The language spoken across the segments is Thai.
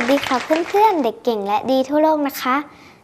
สดีค่ะเพื่อนๆ เด็กเก่งและดีทั่วโลกนะคะ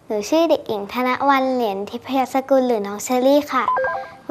หนูชื่อเด็กหญิงธนวันเหรียญทิพยสกุลหรือน้องเชอรี่ค่ะ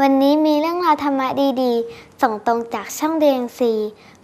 วันนี้มีเรื่องราวธรรมะดีๆ ส่งตรงจากช่องเรียงซี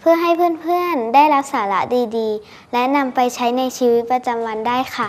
เพื่อให้เพื่อนๆ ได้รับสาระดีๆ และนำไปใช้ในชีวิตประจำวันได้ค่ะ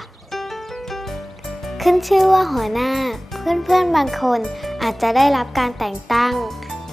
ขึ้นชื่อว่าหัวหน้า เพื่อนๆ บางคนอาจจะได้รับการแต่งตั้ง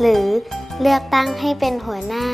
หรือเลือกตั้งให้เป็นหัวหน้า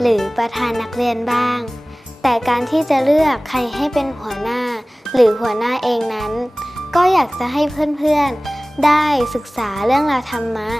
หรือประธานนักเรียนบ้าง แต่การที่จะเลือกใครให้เป็นหัวหน้า หรือหัวหน้าเองนั้น ก็อยากจะให้เพื่อนๆ ได้ศึกษาเรื่องราวธรรมะ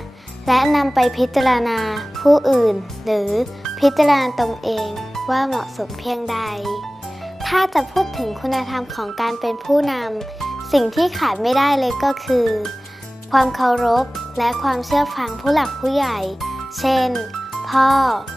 และนำไปพิจารณาผู้อื่น หรือพิจารณาตนเองว่าเหมาะสมเพียงใด ถ้าจะพูดถึงคุณธรรมของการเป็นผู้นำสิ่งที่ขาดไม่ได้เลยก็คือ ความเคารพและความเชื่อฟังผู้หลักผู้ใหญ่ เช่น พ่อ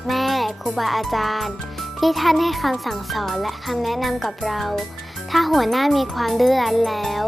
แม่ ครูบาอาจารย์ ที่ท่านให้คำสั่งสอนและคำแนะนำกับเรา ถ้าหัวหน้ามีความดื้อรั้นแล้ว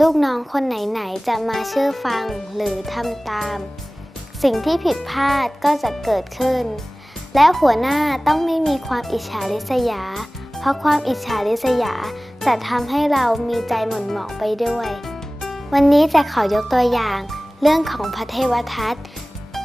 ลูกน้องคนไหนๆจะมาเชื่อฟังหรือทำตาม สิ่งที่ผิดพลาดก็จะเกิดขึ้น และหัวหน้าต้องไม่มีความอิจฉาริษยา เพราะความอิจฉาริษยาจะทำให้เรามีใจหม่นหมองไปด้วย วันนี้จะขอยกตัวอย่างเรื่องของพระเทวทัต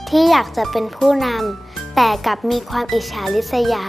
ที่อยากจะเป็นผู้นำแต่กลับมีความอิจฉาริษยา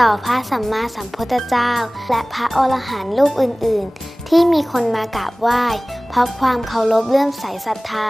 ต่อพระสัมมาสัมพุทธเจ้า และพระอรหันต์รูปอื่นๆ ที่มีคนมากราบไหว้ เพราะความเคารพเลื่อมใสศรัทธา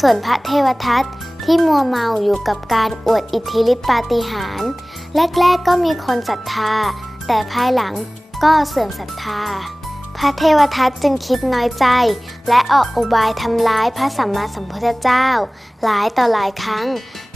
ส่วนพระเทวทัตที่มัวเมาอยู่กับการอวดอิทธิฤทธิปาฏิหาริย์แรก ๆ ก็มีคนศรัทธา แต่ภายหลังก็เสื่อมศรัทธา พระเทวทัตจึงคิดน้อยใจ และออกอุบายทำร้ายพระสัมมาสัมพุทธเจ้า หลายต่อหลายครั้ง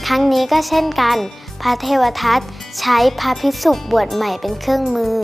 ครั้งนี้ก็เช่นกัน พระเทวทัต ใช้พระภิกษุบวชใหม่เป็นเครื่องมือ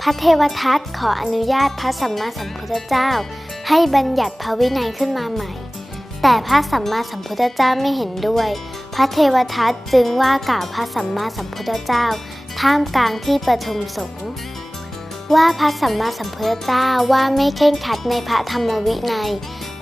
พระเทวทัตขออนุญาตพระสัมมาสัมพุทธเจ้า ให้บัญญัติพระวินัยขึ้นมาใหม่ แต่พระสัมมาสัมพุทธเจ้าไม่เห็นด้วย พระเทวทัตจึงว่ากล่าวพระสัมมาสัมพุทธเจ้า ท่ามกลางที่ประชุมสงฆ์ว่าพระสัมมาสัมพุทธเจ้าว่าไม่เคร่งครัดในพระธรรมวินัย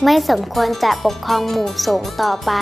ไม่สมควรจะปกครองหมู่สงฆ์ต่อไป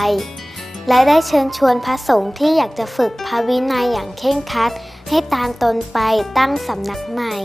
และได้เชิญชวนพระสงฆ์ที่อยากจะฝึกพระวินัยอย่างเคร่งคัด ให้ตามตนไปตั้งสำนักใหม่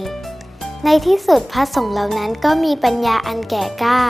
ในที่สุดพระสงฆ์เหล่านั้นก็มีปัญญาอันแก่กล้า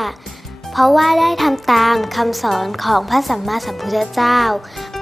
เพราะว่าได้ทำตามคำสอนของพระสัมมาสัมพุทธเจ้า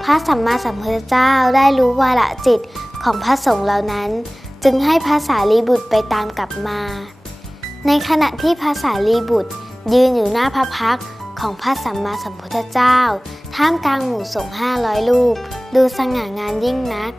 พระสัมมาสัมพุทธเจ้าได้รู้วาระจิตของพระสงฆ์เหล่านั้น จึงให้พระสารีบุตรไปตามกลับมา ในขณะที่พระสารีบุตรยืนอยู่หน้าพระพักต ของพระสัมมาสัมพุทธเจ้า ท่ามกลางหมู่สงฆ์500 รูป ดูสง่างามยิ่งนัก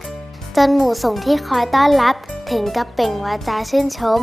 จนหมู่สงฆ์ที่คอยต้อนรับถึงกับเป่งวาจาชื่นชม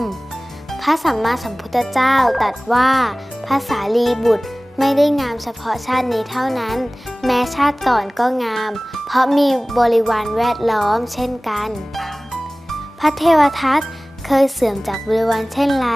พระสัมมาสัมพุทธเจ้าตรัสว่าพระสารีบุตรไม่ได้งามเฉพาะชาตินี้เท่านั้น แม้ชาติก่อนก็งาม เพราะมีบริวารแวดล้อมเช่นกัน พระเทวทัตเคยเสื่อมจากบริวารเช่นไร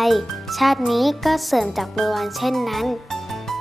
ชาตินี้ก็เสื่อมจากบริวารเช่นนั้น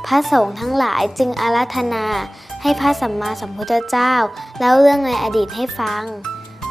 พระสงฆ์ทั้งหลายจึงอาราธนาให้พระสัมมาสัมพุทธเจ้าเล่าเรื่องในอดีตให้ฟัง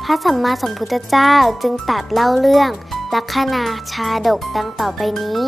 พระสัมมาสัมพุทธเจ้าจึงตัดเล่าเรื่องลักษณาชาดกดังต่อไปนี้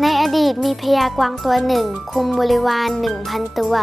ในอดีตมีพญากวางตัวหนึ่ง คุมบริวารหนึ่งพันตัว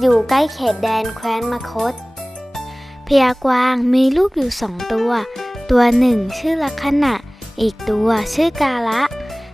อยู่ใกล้เขตแดนแคว้นมคตพญากวางมีลูกอยู่สองตัว ตัวหนึ่งชื่อลักษณะ อีกตัวชื่อกาละ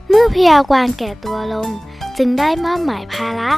เมื่อพญากวางแก่ตัวลง จึงได้มอบหมายภาระ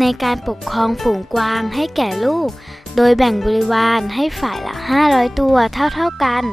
ในการปกครองฝูงกวางให้แก่ลูก โดยแบ่งบริวารให้ฝ่ายละ 500 ตัวเท่าๆกัน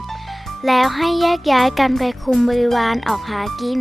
แล้วให้แยกย้ายกันไปคุมบริวารออกหากิน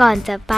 ก่อนจะไป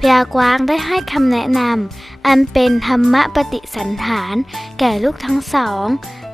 พญากวางได้ให้คำแนะนำอันเป็นธรรมปฏิสันฐานแก่ลูกทั้งสอง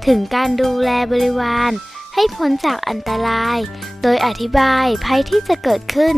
ถึงการดูแลบริวารให้พ้นจากอันตราย โดยอธิบายภัยที่จะเกิดขึ้น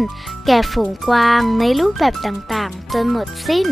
แก่ฝูงกวางในรูปแบบต่างๆ จนหมดสิ้น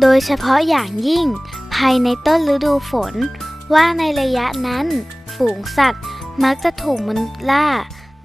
โดยเฉพาะอย่างยิ่ง ภายในต้นฤดูฝน ว่าในระยะนั้น ฝูงสัตว์มักจะถูกมนุษย์ล่า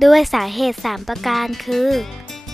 ด้วยสาเหตุ 3 ประการคือ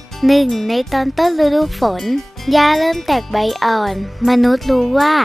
1. ในตอนต้นฤดูฝน หญ้าเริ่มแตกใบอ่อน มนุษย์รู้ว่า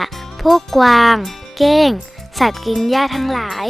พวกกวาง เก้ง สัตว์กินหญ้าทั้งหลาย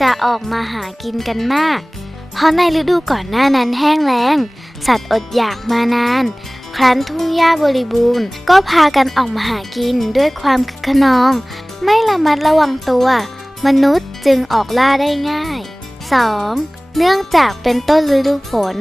จะออกมาหากินกันมาก เพราะในฤดูก่อนหน้านั้นแห้งแล้ง สัตว์อดอยากมานาน ครั้นทุ่งหญ้าบริบูรณ์ ก็พากันออกมาหากินด้วยความคึกขนอง ไม่ระมัดระวังตัว มนุษย์จึงออกล่าได้ง่าย 2. เนื่องจากเป็นต้นฤดูฝน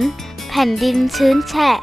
แผ่นดินชื้นแฉะ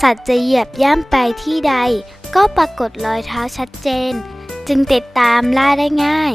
สัตว์จะเหยียบย่ำไปที่ใด ก็ปรากฏรอยเท้าชัดเจน จึงติดตามล่าได้ง่าย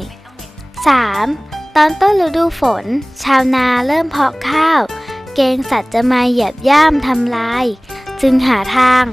3. ตอนต้นฤดูฝน ชาวนาเริ่มเพาะข้าว เกรงสัตว์จะมาเหยียบย่ำทำลาย จึงหาทาง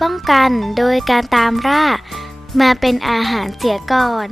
ป้องกันโดยการตามล่ามาเป็นอาหารเสียก่อน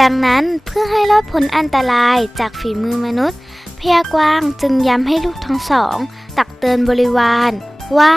ดังนั้นเพื่อให้รอดพ้นอันตรายจากฝีมือมนุษย์พญากวางจึงย้ำให้ลูกทั้งสอง ตักเตือนบริวารว่า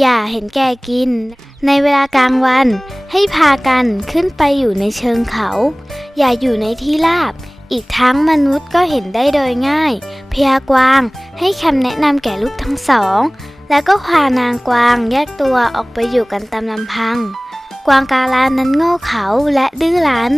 อย่าเห็นแก่กิน ในเวลากลางวัน ให้พากันขึ้นไปอยู่ในเชิงเขา อย่าอยู่ในที่ราบ อีกทั้งมนุษย์ก็เห็นได้โดยง่าย พญากวางให้คำแนะนำแก่ลูกทั้งสอง แล้วก็พานางกวางแยกตัวออกไปอยู่กันตามลำพัง กวางกาลานั้นโง่เขาและดื้อรั้น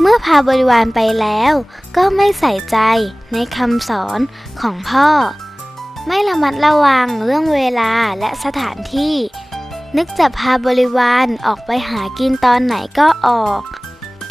เมื่อพาบริวารไปแล้ว ก็ไม่ใส่ใจในคำสอนของพ่อ ไม่ระมัดระวังเรื่องเวลาและสถานที่ นึกจะพาบริวารออกไปหากินตอนไหนก็ออก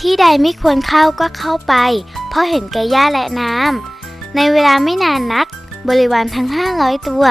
ที่ใดไม่ควรเข้าก็เข้าไป เพราะเห็นแก่หญ้าและน้ำ ในเวลาไม่นานนัก บริวารทั้ง 500 ตัว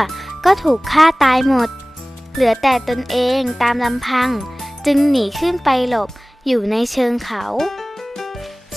ก็ถูกฆ่าตายหมด เหลือแต่ตนเองตามลำพัง จึงหนีขึ้นไปหลบอยู่ในเชิงเขา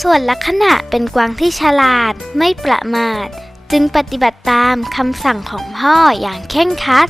ส่วนลักษณะเป็นกวางที่ฉลาดไม่ประมาท จึงปฏิบัติตามคำสั่งของพ่ออย่างเคร่งครัด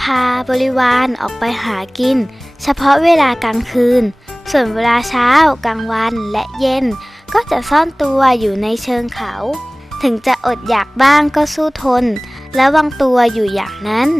พาบริวารออกไปหากิน เฉพาะเวลากลางคืน ส่วนเวลาเช้ากลางวันและเย็น ก็จะซ่อนตัวอยู่ในเชิงเขา ถึงจะอดอยากบ้างก็สู้ทน และวางตัวอยู่อย่างนั้น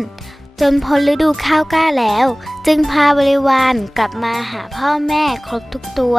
จนพ้นฤดูข้าวกล้าแล้ว จึงพาบริวารกลับมาหาพ่อแม่ครบทุกตัว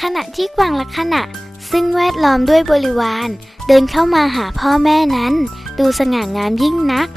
ขณะที่กวางลักษณะ ซึ่งแวดล้อมด้วยบริวารเดินเข้ามาหาพ่อแม่นั้น ดูสง่างามยิ่งนัก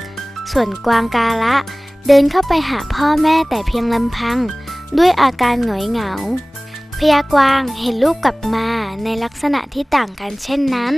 ส่วนกวางกาละ เดินเข้าไปหาพ่อแม่แต่เพียงลำพัง ด้วยอาการหงอยเหงาพญากวางเห็นลูกกลับมาในลักษณะที่ต่างกันเช่นนั้น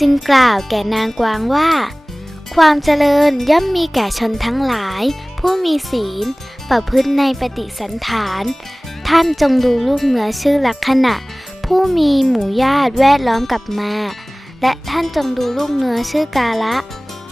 จึงกล่าวแก่นางกวางว่า ความเจริญย่อมมีแก่ชนทั้งหลาย ผู้มีศีล ประพฤติในปฏิสันฐาน ท่านจงดูลูกเหนือชื่อลักษณะ ผู้มีหมู่ญาติแวดล้อมกลับมา และท่านจงดูลูกเนื้อชื่อกาละ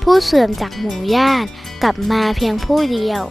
ผู้เสื่อมจากหมู่ญาติกลับมาเพียงผู้เดียว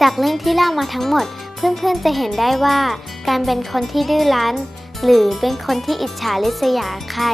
จากเรื่องที่เล่ามาทั้งหมดเพื่อนๆจะเห็นได้ว่าการเป็นคนที่ดื้อรั้น หรือเป็นคนที่อิจฉาริษยาใคร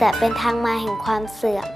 จะเป็นทางมาแห่งความเสื่อม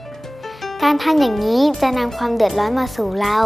การทำอย่างนี้จะนำความเดือดร้อนมาสู่เรา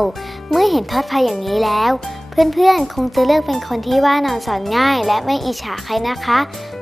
เมื่อเห็นทอดภัยอย่างนี้แล้ว เพื่อนๆ คงจะเลือกเป็นคนที่ว่านอนสอนง่าย และไม่อิจฉาใครนะคะ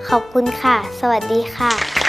ขอบคุณค่ะ สวัสดีค่ะ